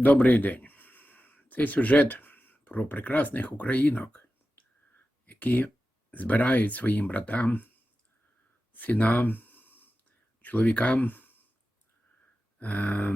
Добрий день. Цей сюжет про прекрасних українок, які збирають своїм братам, синам, чоловікам е,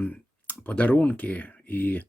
подарунки і е,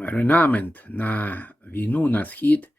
ренамент на війну на схід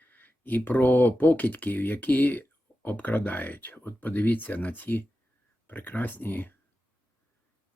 і про покидьків, які обкрадають. От подивіться на ці прекрасні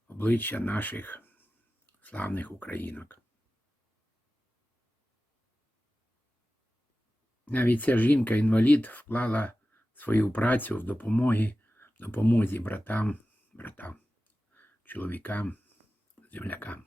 обличчя наших славних українок. Навіть ця жінка-інвалід вклала свою працю в допомогі, допомозі братам, братам, чоловікам, землякам.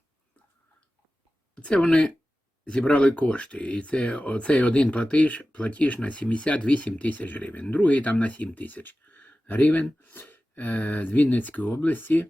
Це вони зібрали кошти. І це оцей один платіж, платіж на 78 тисяч гривень, другий там на 7 тисяч гривень е, з Вінницької області.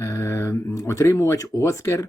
Е, отримувач Оскар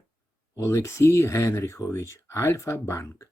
Олексій Генріхович, Альфа Банк.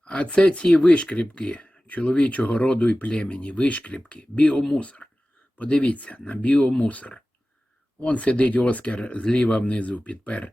А це ці вишкріпки чоловічого роду і племені, вишкріпки, біомусор. Подивіться на біомусор. Он сидить Оскар зліва внизу підпер.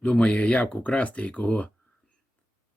Думає, як украсти і кого,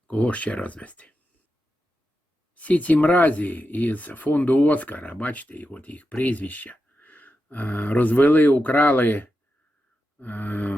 кого ще розвести. Всі ці мразі із фонду Оскара, бачите, от їх прізвища, розвели, украли е,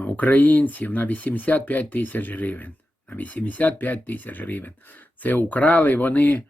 українців на 85 тисяч гривень. На 85 тисяч гривень. Це украли вони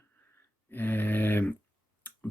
е,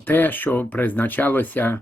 те, що призначалося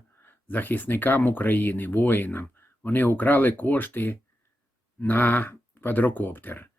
захисникам України, воїнам. Вони украли кошти на квадрокоптер.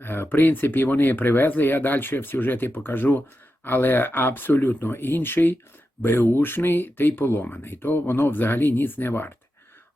Е, В принципі, вони привезли, я далі в сюжеті покажу, але абсолютно інший, беушний та й поломаний. То воно взагалі ніц не варте.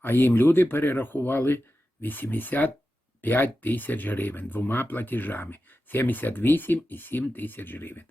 А їм люди перерахували 85 тисяч гривень двома платежами. 78 і 7 тисяч гривень.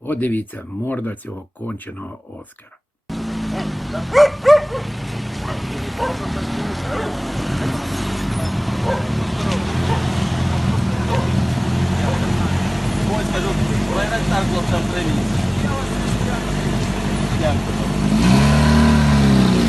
От дивіться, морда цього конченого Оскара. Ось кажу, Байрактар хлопцям привіз. Дякую.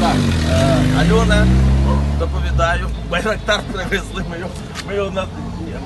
Так, е, Альона, доповідаю, Байрактар привезли, ми його, ми його на,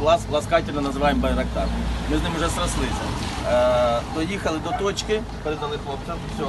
лас, ласкательно називаємо Байрактар. Ми з ним вже срослися. Е, доїхали до точки, передали хлопцям, все,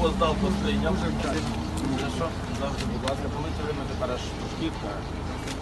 пост дав, пост прийняв. Вже що? Завжди, будь ласка, помийте время тепер аж шкірка.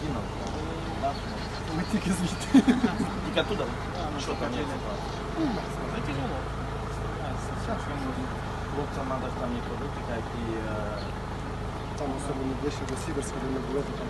Кіно. Так? Ми тільки звідти. Тільки оттуда? Ну що там є? Це тяжело. Хлопцям треба ж там не ходити, як і... Там особливо ближче до Сіверська, де ми були, то там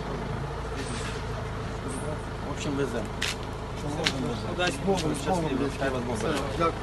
В общем, веземо. Удачі, Богом, з щасливо, хай вас Бог береже. Дякую.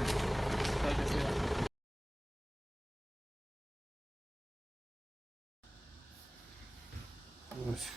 Ось.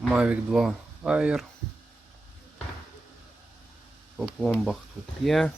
Mavic 2 Air. По пломбах тут є.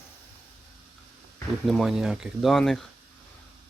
Тут нема ніяких даних.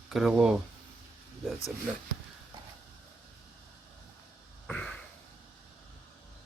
Крило. Де це, блядь?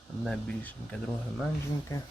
Одне більшеньке, друге меншеньке.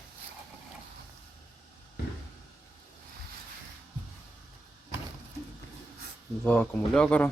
Два акумулятора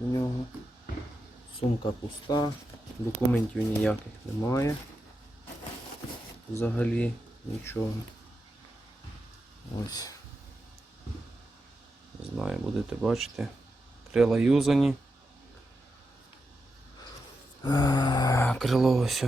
у нього. Сумка пуста, документів ніяких немає. Взагалі нічого. Ось. Не знаю, будете бачити. Крила юзані. Крило ось.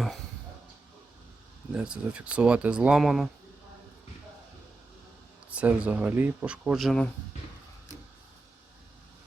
Де це зафіксувати зламано. Це взагалі пошкоджено.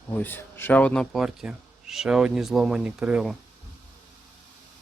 Ось ще одна партія, ще одні зломані крила.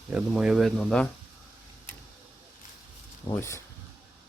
Я думаю, видно, да? Ось.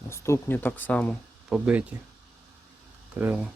Наступні так само побиті крила.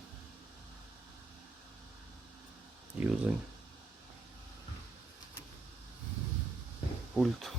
Юзань. Пульт.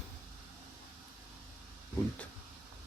Пульт.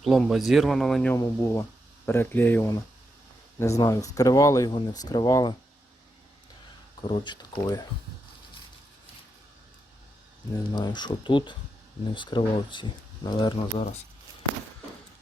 Пломба зірвана на ньому була, переклеювана. Не знаю, вскривали його, не вскривали. Коротше такое. Не знаю, що тут. Не вскривав ці. Наверно, зараз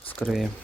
вскриємо.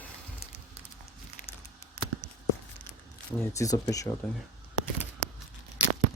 Ні, ці запечатані.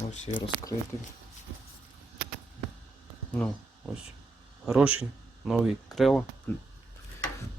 Ось є розкритий. Ну, Ось. Хороші нові крила.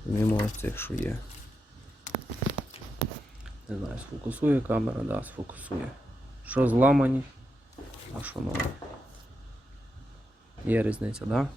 Мимо ось цих, що є. Не знаю, сфокусує камера, да, сфокусує. Що зламані, а що нове. Є різниця, да?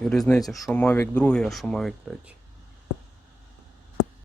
І різниця, що Mavic 2, а що Mavic 3.